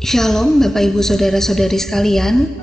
Shalom Bapak Ibu Saudara-saudari sekalian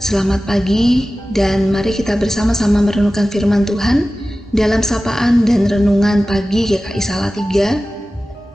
Selamat pagi dan mari kita bersama-sama merenungkan firman Tuhan dalam sapaan dan renungan pagi GKI Salatiga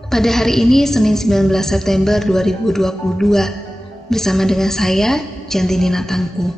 pada hari ini Senin 19 September 2022 bersama dengan saya Jantini Natangku.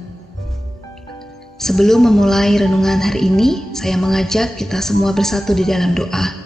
Sebelum memulai renungan hari ini, saya mengajak kita semua bersatu di dalam doa.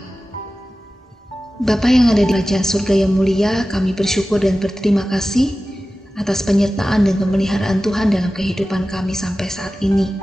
Bapa yang ada di kerajaan surga yang mulia, kami bersyukur dan berterima kasih atas penyertaan dan pemeliharaan Tuhan dalam kehidupan kami sampai saat ini.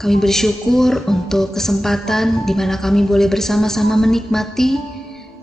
Kami bersyukur untuk kesempatan di mana kami boleh bersama-sama menikmati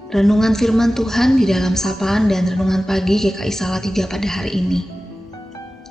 renungan firman Tuhan di dalam sapaan dan renungan pagi GKI Salatiga pada hari ini.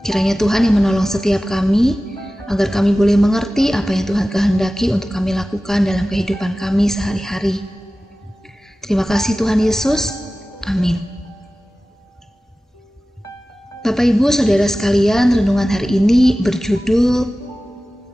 Kiranya Tuhan yang menolong setiap kami agar kami boleh mengerti apa yang Tuhan kehendaki untuk kami lakukan dalam kehidupan kami sehari-hari. Terima kasih Tuhan Yesus. Amin. Bapak Ibu Saudara sekalian, renungan hari ini berjudul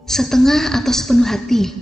Setengah atau Sepenuh Hati.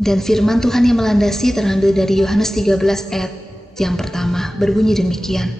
Dan firman Tuhan yang melandasi terambil dari Yohanes 13 ayat yang pertama, berbunyi demikian.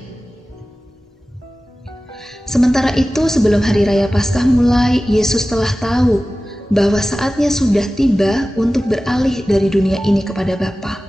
Sementara itu, sebelum hari raya Paskah mulai, Yesus telah tahu bahwa saatnya sudah tiba untuk beralih dari dunia ini kepada Bapa.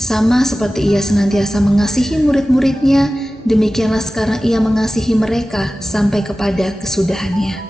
Sama seperti ia senantiasa mengasihi murid-muridnya, demikianlah sekarang ia mengasihi mereka sampai kepada kesudahannya.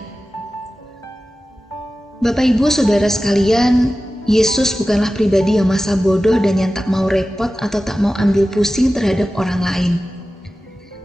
Bapak Ibu Saudara sekalian, Yesus bukanlah pribadi yang masa bodoh dan yang tak mau repot atau tak mau ambil pusing terhadap orang lain.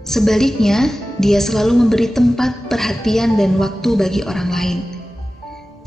Sebaliknya, dia selalu memberi tempat, perhatian, dan waktu bagi orang lain.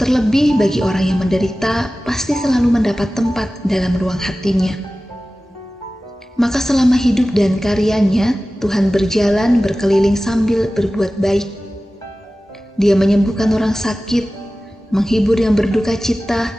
Terlebih bagi orang yang menderita, pasti selalu mendapat tempat dalam ruang hatinya. Maka selama hidup dan karyanya, Tuhan berjalan berkeliling sambil berbuat baik. Dia menyembuhkan orang sakit, menghibur yang berduka cita,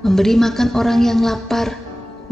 memberi makan orang yang lapar,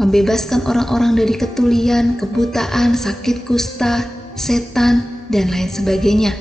membebaskan orang-orang dari ketulian, kebutaan, sakit kusta, setan, dan lain sebagainya.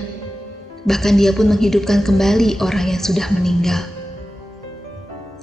Bahkan dia pun menghidupkan kembali orang yang sudah meninggal.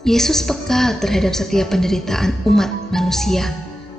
Yesus peka terhadap setiap penderitaan umat manusia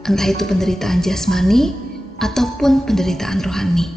entah itu penderitaan jasmani ataupun penderitaan rohani.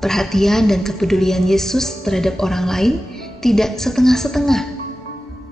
Perhatian dan kepedulian Yesus terhadap orang lain tidak setengah-setengah,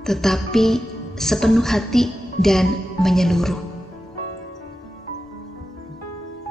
tetapi sepenuh hati dan menyeluruh.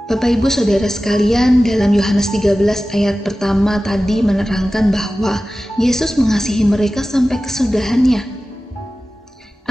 Bapak Ibu Saudara sekalian, dalam Yohanes 13 ayat pertama tadi menerangkan bahwa Yesus mengasihi mereka sampai kesudahannya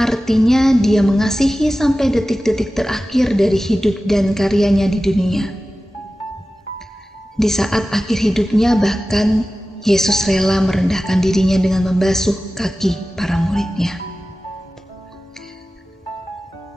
Artinya dia mengasihi sampai detik-detik terakhir dari hidup dan karyanya di dunia. Di saat akhir hidupnya bahkan Yesus rela merendahkan dirinya dengan membasuh kaki para muridnya.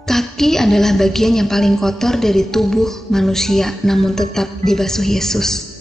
Kaki adalah bagian yang paling kotor dari tubuh manusia namun tetap dibasuh Yesus.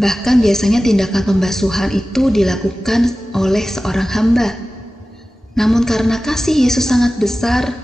Bahkan biasanya tindakan pembasuhan itu dilakukan oleh seorang hamba namun karena kasih Yesus sangat besar,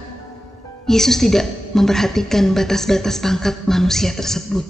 Yesus tidak memperhatikan batas-batas pangkat manusia tersebut.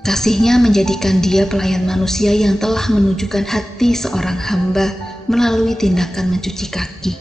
Kasihnya menjadikan dia pelayan manusia yang telah menunjukkan hati seorang hamba melalui tindakan mencuci kaki.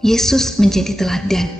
Yesus menjadi teladan.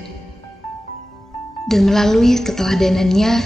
Dan melalui keteladanannya,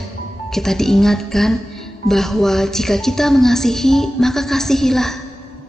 kita diingatkan bahwa jika kita mengasihi, maka kasihilah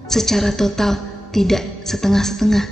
secara total tidak setengah-setengah.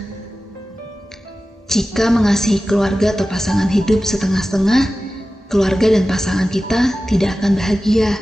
Jika mengasihi keluarga atau pasangan hidup setengah-setengah, keluarga dan pasangan kita tidak akan bahagia.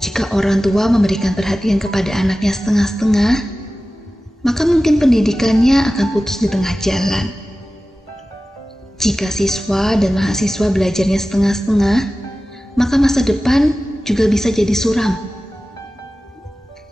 Jika orang tua memberikan perhatian kepada anaknya setengah-setengah, maka mungkin pendidikannya akan putus di tengah jalan. Jika siswa dan mahasiswa belajarnya setengah-setengah, maka masa depan juga bisa jadi suram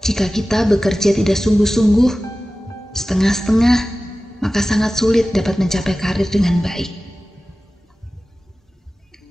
jika kita bekerja tidak sungguh-sungguh, setengah-setengah, maka sangat sulit dapat mencapai karir dengan baik.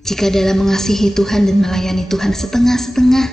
Jika dalam mengasihi Tuhan dan melayani Tuhan setengah-setengah,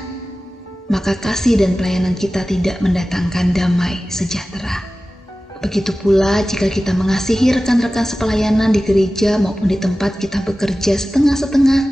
maka kasih dan pelayanan kita tidak mendatangkan damai sejahtera. Begitu pula jika kita mengasihi rekan-rekan sepelayanan di gereja maupun di tempat kita bekerja setengah-setengah,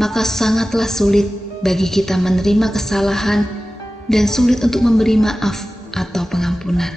maka sangatlah sulit bagi kita menerima kesalahan dan sulit untuk memberi maaf atau pengampunan.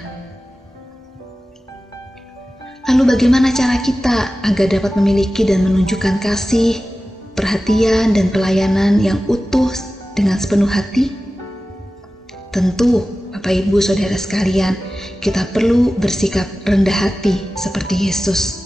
Lalu bagaimana cara kita agar dapat memiliki dan menunjukkan kasih, perhatian, dan pelayanan yang utuh dengan sepenuh hati? Tentu, Bapak Ibu Saudara sekalian, kita perlu bersikap rendah hati seperti Yesus.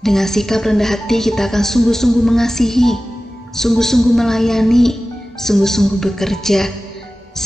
Dengan sikap rendah hati kita akan sungguh-sungguh mengasihi, sungguh-sungguh melayani, sungguh-sungguh bekerja,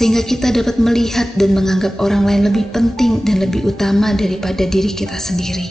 sehingga kita dapat melihat dan menganggap orang lain lebih penting dan lebih utama daripada diri kita sendiri.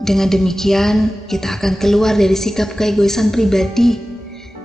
Dengan demikian, kita akan keluar dari sikap keegoisan pribadi,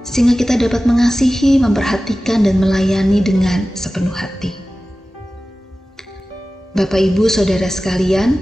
sehingga kita dapat mengasihi, memperhatikan, dan melayani dengan sepenuh hati. Bapak, ibu, saudara sekalian,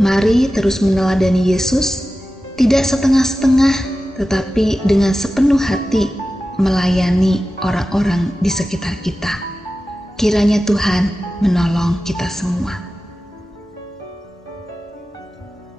Mari terus meneladani Yesus, tidak setengah-setengah, tetapi dengan sepenuh hati melayani orang-orang di sekitar kita. Kiranya Tuhan menolong kita semua.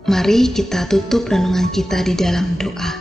Mari kita tutup renungan kita di dalam doa.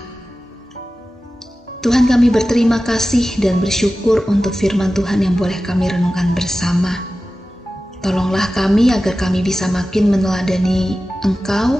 Tuhan kami berterima kasih dan bersyukur untuk firman Tuhan yang boleh kami renungkan bersama. Tolonglah kami agar kami bisa makin meneladani Engkau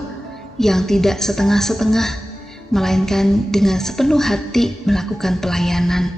yang tidak setengah-setengah, melainkan dengan sepenuh hati melakukan pelayanan.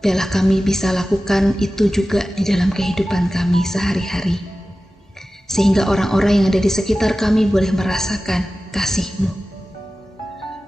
Biarlah kami bisa lakukan itu juga di dalam kehidupan kami sehari-hari. Sehingga orang-orang yang ada di sekitar kami boleh merasakan kasih-Mu.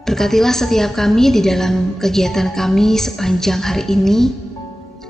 Berkatilah setiap kami di dalam kegiatan kami sepanjang hari ini,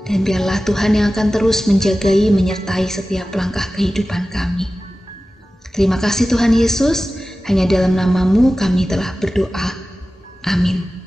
dan biarlah Tuhan yang akan terus menjagai menyertai setiap langkah kehidupan kami. Terima kasih Tuhan Yesus, hanya dalam namamu kami telah berdoa. Amin.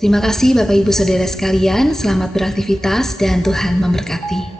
Terima kasih Bapak Ibu Saudara sekalian, selamat beraktivitas dan Tuhan memberkati.